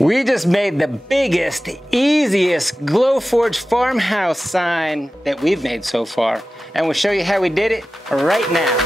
We just made the biggest, easiest Glowforge farmhouse sign that we've made so far. And we'll show you how we did it right now.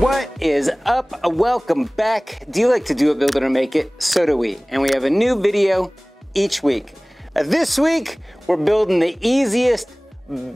What is up? Welcome back. Do you like to do it, build it, or make it? So do we. And we have a new video each week. Uh, this week, we're building the easiest,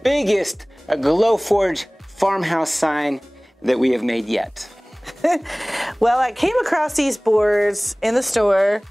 biggest Glowforge farmhouse sign that we have made yet. well, I came across these boards in the store.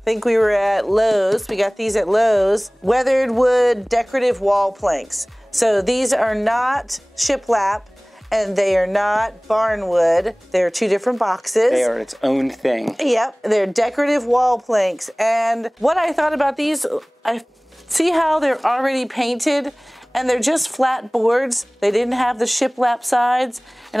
I think we were at Lowe's. We got these at Lowe's. Weathered wood decorative wall planks. So these are not shiplap and they are not barnwood. They're two different boxes. They are its own thing. Yep, they're decorative wall planks. And what I thought about these, I see how they're already painted and they're just flat boards. They didn't have the shiplap sides. And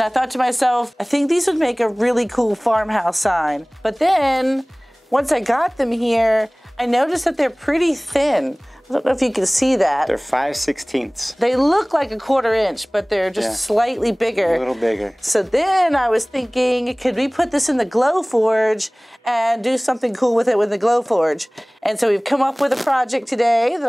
I thought to myself, I think these would make a really cool farmhouse sign. But then, once I got them here, I noticed that they're pretty thin. I don't know if you can see that. They're 5 sixteenths. They look like a quarter inch, but they're just Yeah. slightly bigger. A little bigger. So then I was thinking, could we put this in the Glowforge and do something cool with it with the Glowforge? And so we've come up with a project today that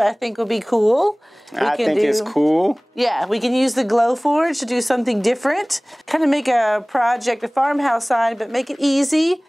I think would be cool. We I think it's cool. Yeah, we can use the Glowforge to do something different. Kind of make a project, a farmhouse sign, but make it easy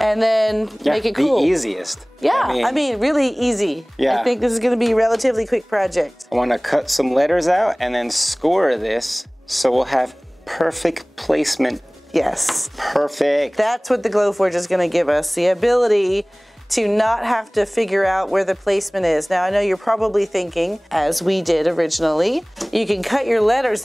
and then Yeah, make it cool. the easiest. Yeah, I mean, really easy. Yeah. I think this is going to be a relatively quick project. I want to cut some letters out and then score this so we'll have perfect placement. Yes. Perfect. That's what the Glowforge is going to give us the ability to not have to figure out where the placement is. Now, I know you're probably thinking, as we did originally, you can cut your letters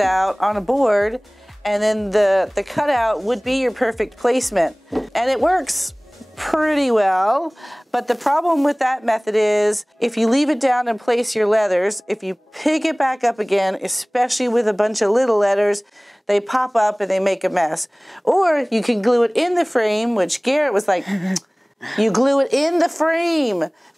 out on a board and then the, the cutout would be your perfect placement. And it works pretty well. But the problem with that method is if you leave it down and place your letters, if you pick it back up again, especially with a bunch of little letters, they pop up and they make a mess. Or you can glue it in the frame, which Garrett was like, you glue it in the frame,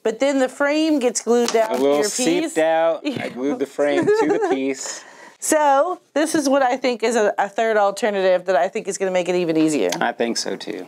but then the frame gets glued down a to little your piece. seeped out. I glued the frame to the piece. So this is what I think is a, a third alternative that I think is going to make it even easier. I think so too.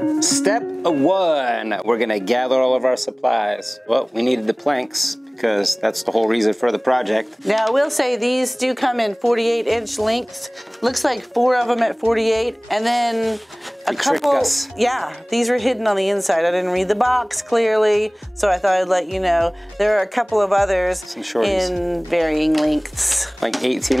Step one, we're gonna gather all of our supplies. Well, we needed the planks because that's the whole reason for the project. Now, I will say these do come in 48 inch lengths. Looks like four of them at 48, and then a You couple. us. Yeah, these were hidden on the inside. I didn't read the box clearly, so I thought I'd let you know. There are a couple of others in varying lengths, Like 18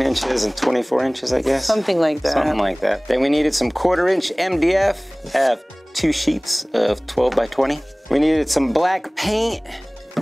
inches and 24 inches, I guess. something like that. Something like that. Then we needed some quarter inch MDF. Have uh, two sheets of 12 by 20. We needed some black paint,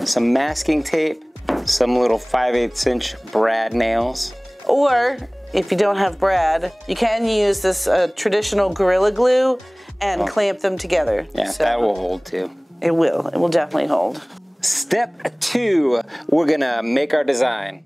some masking tape, some little 5 8 inch brad nails. Or if you don't have Brad, you can use this uh, traditional Gorilla Glue and clamp them together. Oh. Yeah, So that will hold too. It will. It will definitely hold. Step two, we're gonna make our design.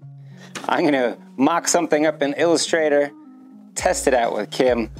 I'm gonna mock something up in Illustrator, test it out with Kim,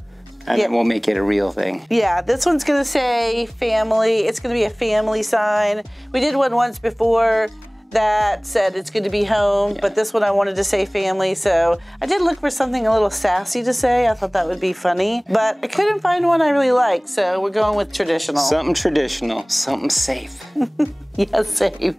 and Yeah. then we'll make it a real thing. Yeah, this one's gonna say family. It's gonna be a family sign. We did one once before that said it's good to be home, but this one I wanted to say family, so I did look for something a little sassy to say. I thought that would be funny, but I couldn't find one I really liked, so we're going with traditional. Something traditional, something safe. yes, safe.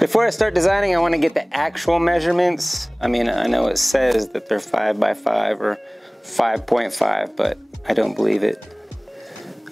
Before I start designing, I want to get the actual measurements. I mean, I know it says that they're 5 by 5 or 5.5, but I don't believe it.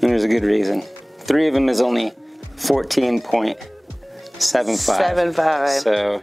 And there's a good reason. Three of them is only 14.75. Seven five. So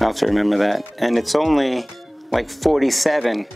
I'll have to remember that. And it's only like 47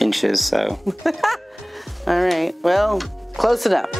inches, so. All right. Well, close enough.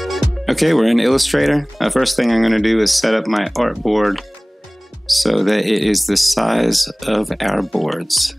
Okay, we're in Illustrator. The first thing I'm going to do is set up my artboard so that it is the size of our boards.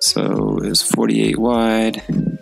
So it was 48 wide and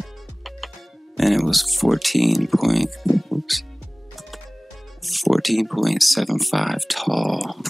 it was 14 point, oops, 14.75 tall.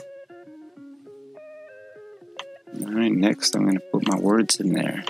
All right, next I'm going to put my words in there.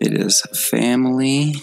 It is family.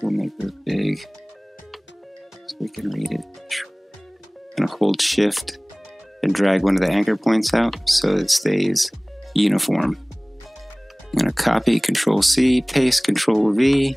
We'll make this big so we can read it. I'm Gonna hold shift and drag one of the anchor points out so it stays uniform. I'm gonna copy, control C, paste, control V.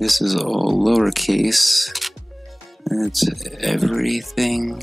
This is all lowercase. It's everything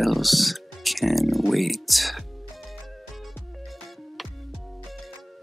else can wait.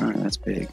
Alright, that's big.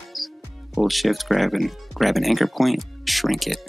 Hold shift, grab and grab an anchor point, shrink it.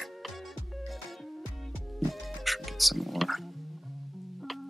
Shrink it some more.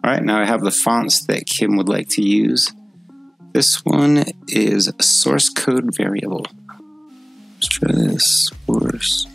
Alright, now I have the fonts that Kim would like to use. This one is source code variable. Let's try this source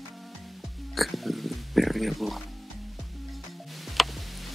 code variable.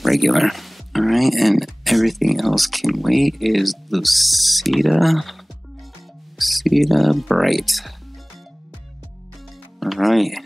Regular. Alright, and everything else can wait is Lucida. Lucida Bright. Alright.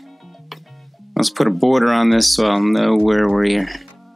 Let's put a border on this so I'll know where we're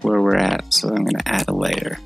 where we're at. So I'm gonna add a layer.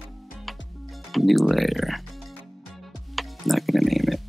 New layer. Not gonna name it.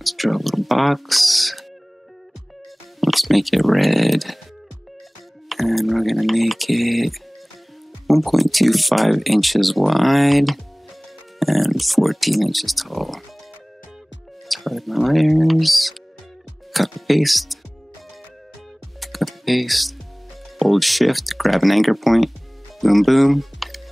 Let's draw a little box. Let's make it red. And we're gonna make it 1.25 inches wide and 14 inches tall. Let's hide my layers. Copy paste. Copy paste. Hold shift, grab an anchor point. Boom boom.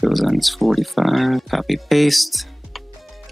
Goes on its 45. Copy paste.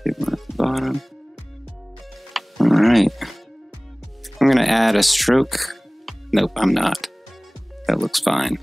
Give one at the bottom. Alright. I'm gonna add a stroke. Nope, I'm not. That looks fine.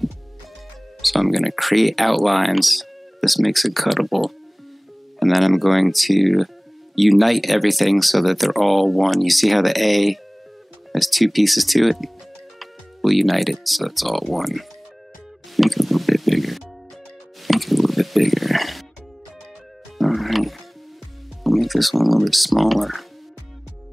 So I'm going to create outlines. This makes it cuttable. And then I'm going to unite everything so that they're all one. You see how the A has two pieces to it? We'll unite it so it's all one. A little bit bigger. All right. We'll make this one a little bit smaller.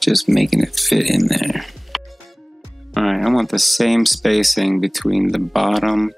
Just making it fit in there. Alright, I want the same spacing between the bottom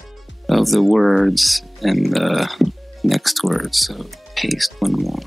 of the words and the next word, so paste one more.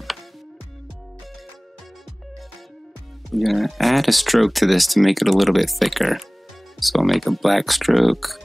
I'm gonna add a stroke to this to make it a little bit thicker. So I'll make a black stroke.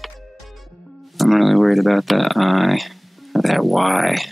I'm really worried about that I, that Y.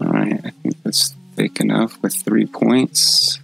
Alright, I think that's thick enough with three points.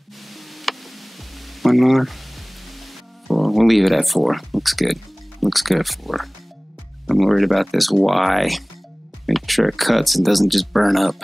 One more. Four. We'll leave it at four. Looks good. Looks good at four. I'm worried about this Y. Make sure it cuts and doesn't just burn up.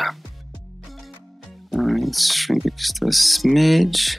Alright, shrink it just a smidge.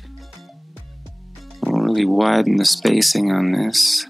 Widen the spacing on this.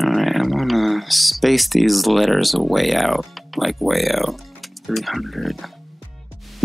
Alright, I'm gonna space these letters way out, like way out. 300.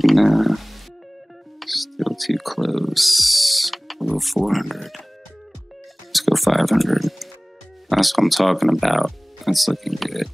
Nah. Still too close. Go 400. Let's go 500. That's what I'm talking about. That's looking good.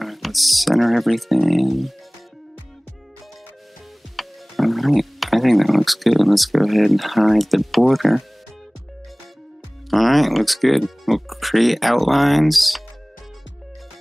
All right, let's center everything. All right, I think that looks good. Let's go ahead and hide the border. All right, looks good. We'll create outlines.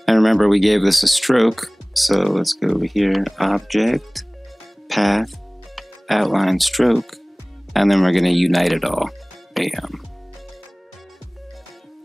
And remember, we gave this a stroke. So let's go over here, object, path, outline stroke, and then we're going to unite it all. Bam.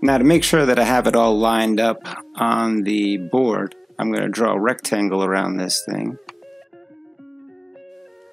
Now to make sure that I have it all lined up on the board, I'm going to draw a rectangle around this thing.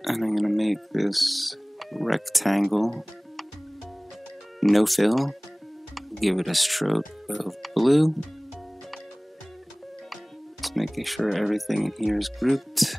And I'm going to make this rectangle no fill. Give it a stroke of blue. Just making sure everything in here is grouped.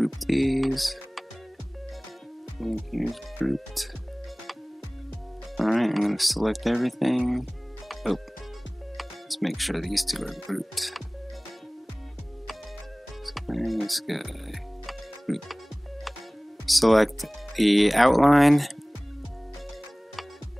group these. Here's grouped. Alright, I'm going to select everything. Oh, let's make sure these two are grouped. And this guy. Hmm. Select the outline.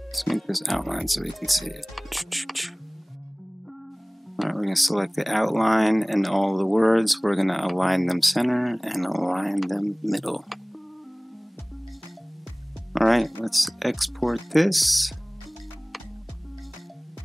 Let's make this outline so we can see it. Alright, we're going to select the outline and all the words. We're going to align them center and align them middle. Alright, let's export this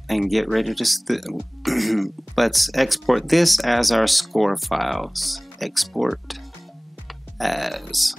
and get ready to. Let's export this as our score files. Export as.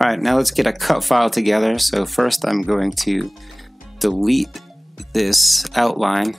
All right, now let's get a cut file together. So first I'm going to delete this outline.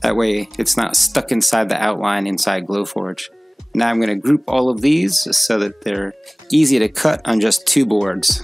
That way it's not stuck inside the outline inside Glowforge. Now I'm going to group all of these so that they're easy to cut on just two boards.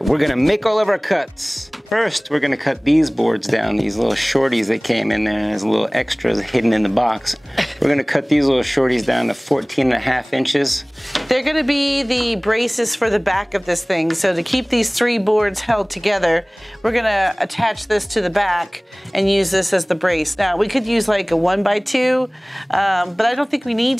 We're gonna make all of our cuts. First, we're gonna cut these boards down, these little shorties that came in there as little extras hidden in the box. We're gonna cut these little shorties down to 14 and a half inches. They're gonna be the braces for the back of this thing. So to keep these three boards held together, we're gonna attach this to the back and use this as the brace. Now we could use like a one by two, um, but I don't think we need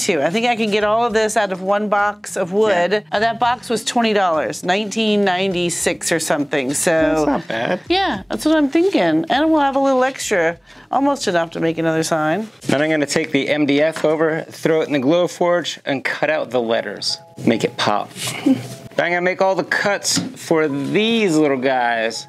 to. I think I can get all of this out of one box of wood. Yeah. Uh, that box was $20, 1996 or something. So That's not bad. yeah, that's what I'm thinking. And we'll have a little extra, almost enough to make another sign. Then I'm gonna take the MDF over, throw it in the Glowforge, and cut out the letters. Make it pop. then I'm gonna make all the cuts for these little guys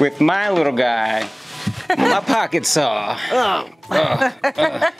with my little guy, my pocket saw.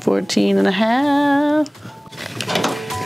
14 and a half.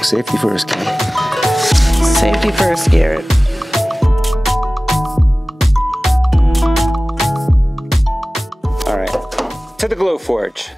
Safety first, kid. Safety first, Garrett. To the Glowforge.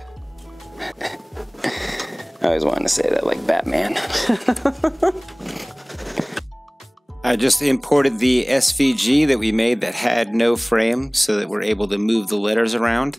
I always wanted to say that like Batman. I just imported the SVG that we made that had no frame so that we're able to move the letters around.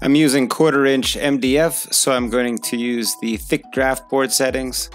I'm using quarter inch MDF, so I'm going to use the thick draft board settings.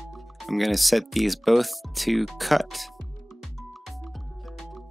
I'm going to set these both to cut.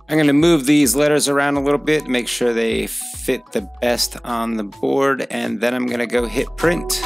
I'm going to move these letters around a little bit, make sure they fit the best on the board, and then I'm going to go hit print.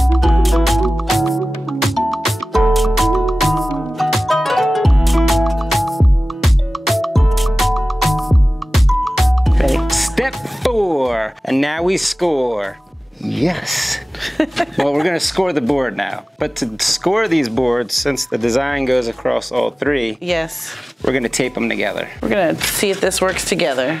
Ready? Step four, and now we score. Yes. well, we're gonna score the board now. But to score these boards, since the design goes across all three, Yes. We're gonna tape them together. We're gonna see if this works together.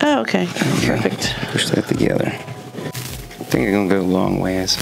Oh, okay. Perfect. Push that together. I think it's gonna go a long ways.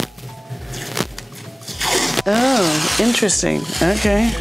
Oh, interesting. Okay.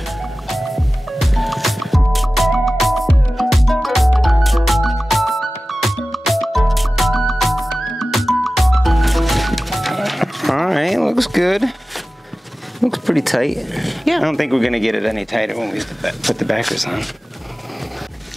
All right, looks good. Looks pretty tight. Yeah. I don't think we're gonna get it any tighter when we put the- put the backers on.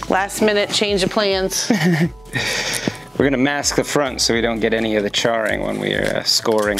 Last minute change of plans. We're gonna mask the front so we don't get any of the charring when we are uh, scoring.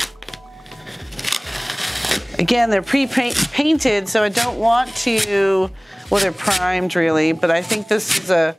Again, they're pre-painted, so I don't want to. Well, they're primed really, but I think this is a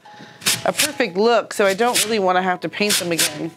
a perfect look, so I don't really want to have to paint them again.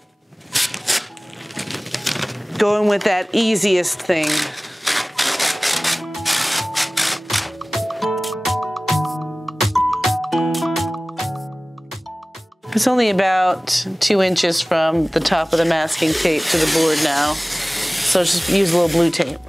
Going with that easiest thing. It's only about two inches from the top of the masking tape to the board now. So just use a little blue tape.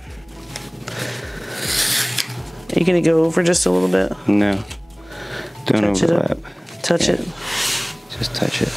Are you gonna go over just a little bit? No, don't Touch it up. overlap. Touch it. Just touch it.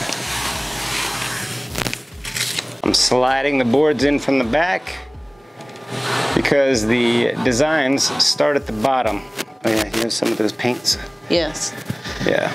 I'm sliding the boards in from the back because the designs start at the bottom. Oh yeah, you have some of those paints. Yes. Yeah.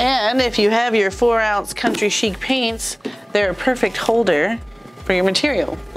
And if you have your four ounce country chic paints, they're a perfect holder for your material.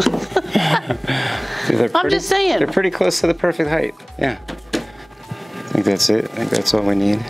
Pretty, just saying. They're pretty close to the perfect height. Yeah. I think that's it. I think that's all we need.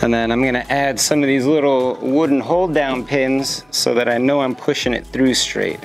And then I'm gonna add some of these little wooden hold down pins so that I know I'm pushing it through straight.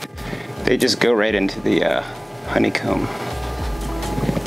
They just go right into the uh, honeycomb.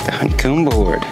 The honeycomb board.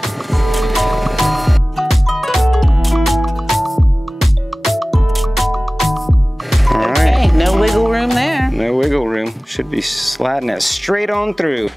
Should be sliding it straight on through.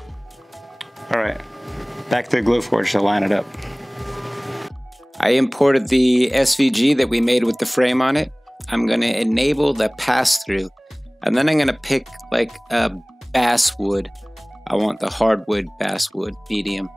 All right, back to the Glowforge to line it up. I imported the SVG that we made with the frame on it. I'm going to enable the pass through. And then I'm going to pick like a basswood. I want the hardwood basswood medium.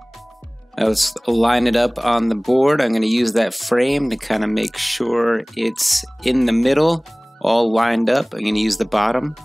Now let's line it up on the board. I'm going to use that frame to kind of make sure it's in the middle, all lined up. I'm to use the bottom.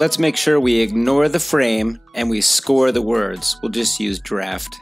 Let's make sure we ignore the frame and we score the words. We'll just use draft.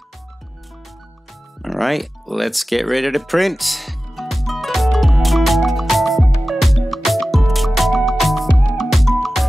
All right, let's get ready to print.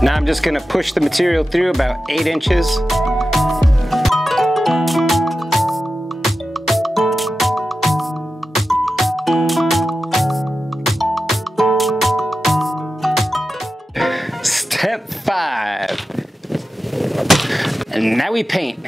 Now I'm just gonna push the material through about eight inches. Now we paint.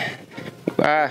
Uh,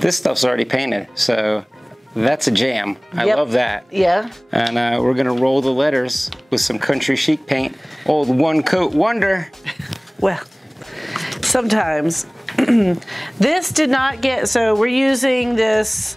this stuff's already painted, so that's a jam. I Yep. love that. Yeah. And uh, we're gonna roll the letters with some country chic paint. Old one coat wonder. Well, sometimes. this did not get, so we're using this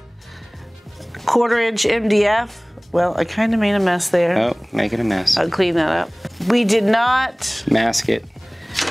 quarter inch MDF. Well, I kind of made a mess there. Oh, making a mess. I'll clean that up. We did not, Mask it.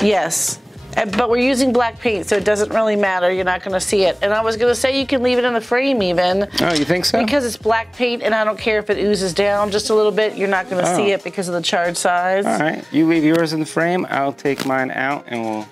yes, But we're using black paint, so it doesn't really matter. You're not going to see it. And I was going to say you can leave it in the frame even. Oh, you think so? Because it's black paint, and I don't care if it oozes down just a little bit. You're not going to see Oh. it because of the charred sides. All right, you leave yours in the frame. I'll take mine out and we'll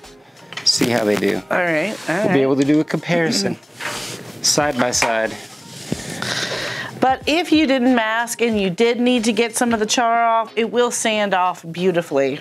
see how they do. All right. All right. Be able to do a comparison side by side. But if you didn't mask and you did need to get some of the char off, it will sand off beautifully.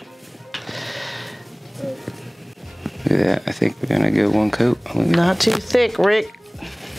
Yeah, I think we're gonna go one coat. Not too thick, Rick.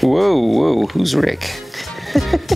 Whoa, whoa, who's Rick?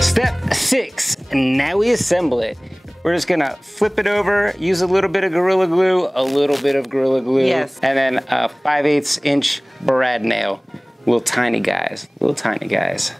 Step six, now we assemble it. We're just gonna flip it over, use a little bit of Gorilla Glue, a little bit of Gorilla Glue, Yes. and then a 5 8 inch brad nail. Little tiny guys, little tiny guys.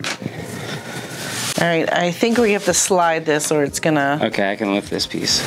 All right, I think we have to slide this or it's gonna. Okay, I can lift this piece.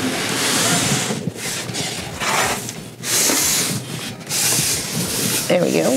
There we go.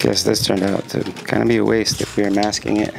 Guess this turned out to kind of be a waste if we were masking it.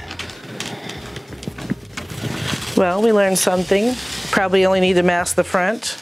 Well, we learned something. Probably only need to mask the front.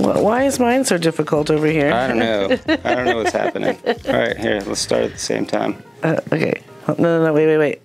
Why is mine so difficult over here? I don't know. I don't know what's happening. All right, here, let's start at the same time. Uh, okay. Oh, No, no, no, wait, wait, wait.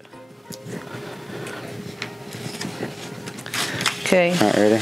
Okay, All right, ready?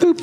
Boop.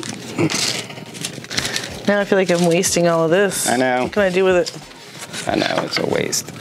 now I feel like I'm wasting all of this. I know. What can I do with it? I know, it's a waste.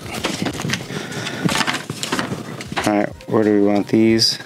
All right, where do we want these?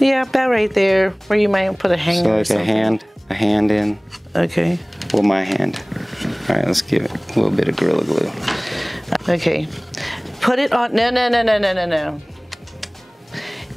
Yeah, about right there, where you might put a hanger So like a hand, a hand in, Okay, well, my hand. All right, let's give it a little bit of Gorilla Glue. okay. Put it on, no, no, no, no, no, no, no.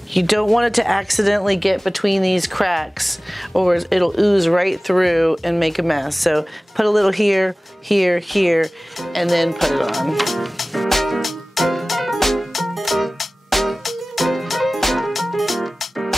You don't want it to accidentally get between these cracks or it'll ooze right through and make a mess. So put a little here, here, here, and then put it on.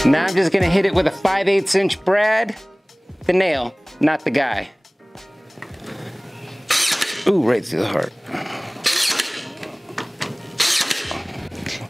Now I'm just gonna hit it with a 5 8 inch brad, the nail, not the guy. Ooh, right through the heart.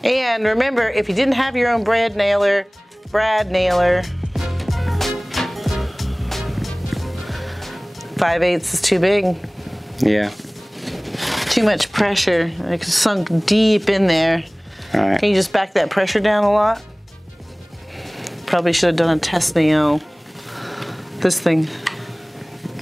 And remember, if you didn't have your own brad nailer, brad nailer, 5 eighths is too big. Yeah, Too much pressure, like sunk deep in there. all right. Can you just back that pressure down a lot? Probably should have done a test nail. This thing,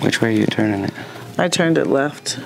Which way are you turning it? I turned it left.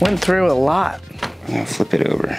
Went through a lot. I'm gonna flip it over.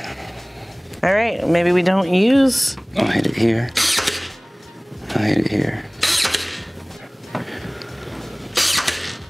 All right, maybe we don't use. I'll hit it here. I'll hit it here.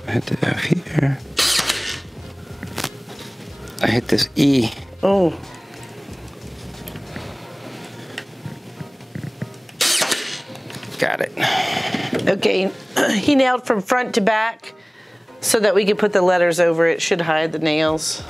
I hit the F here. I hit this E. Oh, Got it. okay. he nailed from front to back so that we could put the letters over it. Should hide the nails.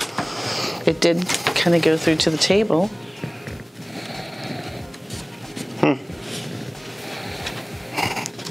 It did kind of go through to the table.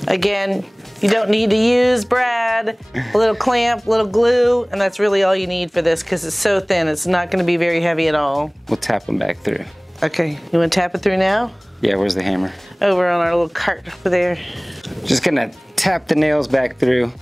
Again, You don't need to use brad, a little clamp, a little glue, and that's really all you need for this because it's so thin. It's not going to be very heavy at all. We'll tap them back through. Okay, you want to tap it through now? Yeah, where's the hammer? Over on our little cart over there. Just gonna tap the nails back through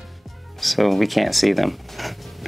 so we can't see them.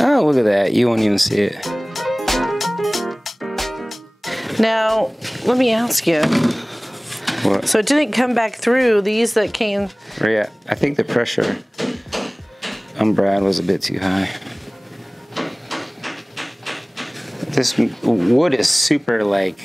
oh, look at that. You won't even see it. Now, let me ask you. What? So it didn't come back through. These that came, Yeah, I think the pressure on Brad was a bit too high. This wood is super like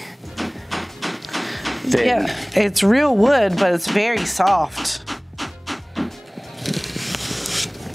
thin. yeah, it's real wood, but it's very soft.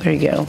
There you go.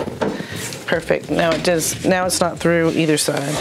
Perfect. Now it does. Now it's not through either side.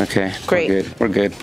Okay. Great. We're good. We're good.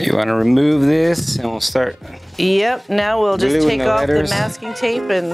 You want to remove this and we'll start. Yep. Now we'll just take the off letters. the masking tape and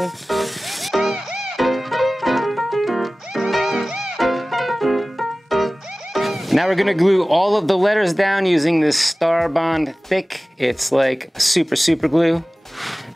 Now we're gonna glue all of the letters down using this Starbond thick. It's like super, super glue.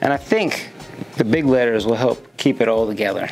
And I think the big letters will help keep it all together.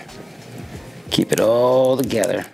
Keep it all together.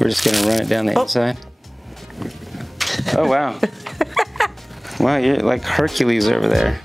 We're just gonna run it down the oh. inside. Oh, wow. wow, you're like Hercules over there.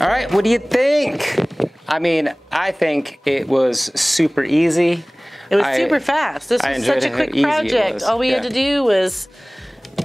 All right, what do you think? I mean, I think it was super easy. it was I- super fast. This I was such a quick project. All we had to do was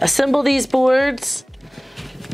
assemble these boards.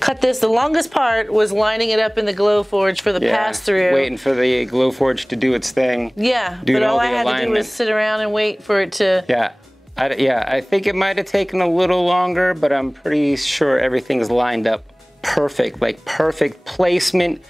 Cut this. The longest part was lining it up in the Glowforge for the pass through. Waiting for the Glowforge to do its thing. Yeah, but all, all I had to do was sit around and wait for it to. Yeah. I, yeah, I think it might have taken a little longer, but I'm pretty sure everything's lined up perfect, like perfect placement.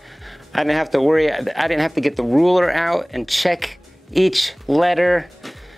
I didn't have to worry. I didn't have to get the ruler out and check each letter.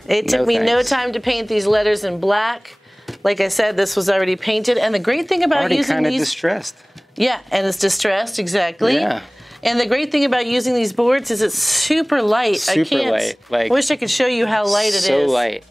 It took No me no time to paint these letters in black. Like I said, this was already painted. And the great thing about Already using kind of these, distressed. yeah, and it's distressed exactly. Yeah. And the great thing about using these boards is it's super light. I Super can't. light, like- I wish I could show you how light it is. so light.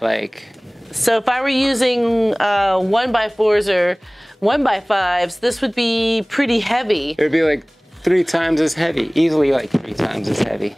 Like, So if I were using uh, one by fours or one by fives, this would be pretty heavy. it would be like three times as heavy, easily like three times as heavy.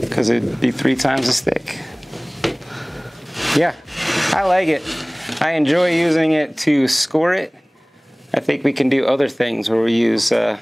Because it'd be three times as thick. Yeah, I like it. I enjoy using it to score it. I think we can do other things where we use, uh,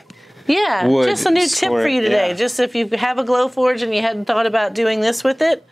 Yeah, Wood just a new tip for you today. yeah. Just if you have a Glowforge and you hadn't thought about doing this with it,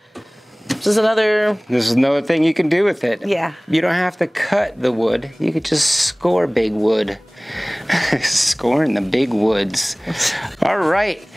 this is another. this is another thing you can do with it. Yeah. You don't have to cut the wood. You could just score big wood. Scoring the big woods. All right.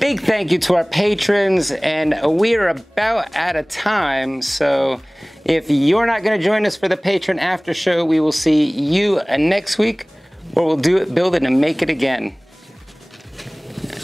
Big thank you to our patrons, and we're about out of time. So, if you're not going to join us for the patron after show, we will see you next week, or we'll do it, build it, and make it again.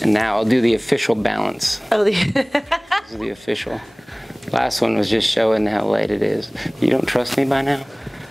And now I'll do the official balance. Oh, the, This is the official. Last one was just showing how light it is. You don't trust me by now?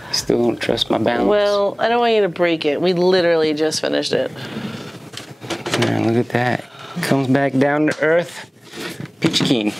You still don't trust my balance? well, I don't want you to break it. We literally just finished it. Man, look at that. Comes back down to earth. pitch Keen.